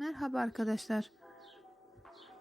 Merhaba arkadaşlar.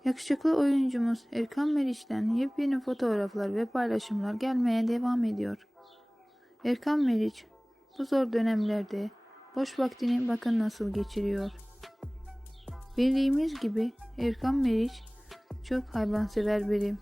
Yakışıklı oyuncumuz Erkan Meriç'ten yepyeni fotoğraflar ve paylaşımlar gelmeye devam ediyor. Erkan Meriç bu zor dönemlerde boş vaktini bakın nasıl geçiriyor. Bildiğimiz gibi Erkan Meriç çok hayvansever biri.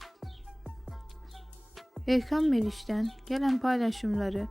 Erkan Meriç'ten gelen paylaşımları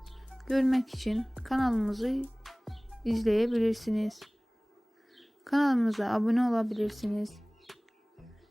görmek için kanalımızı izleyebilirsiniz. Kanalımıza abone olabilirsiniz.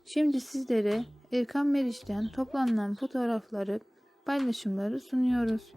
Şimdi sizlere Erkan Meriç'ten toplanan fotoğrafları, paylaşımları sunuyoruz.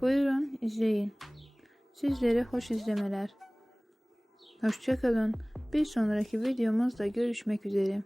Buyurun izleyin. Sizlere hoş izlemeler. Hoşçakalın. Bir sonraki videomuzda görüşmek üzere.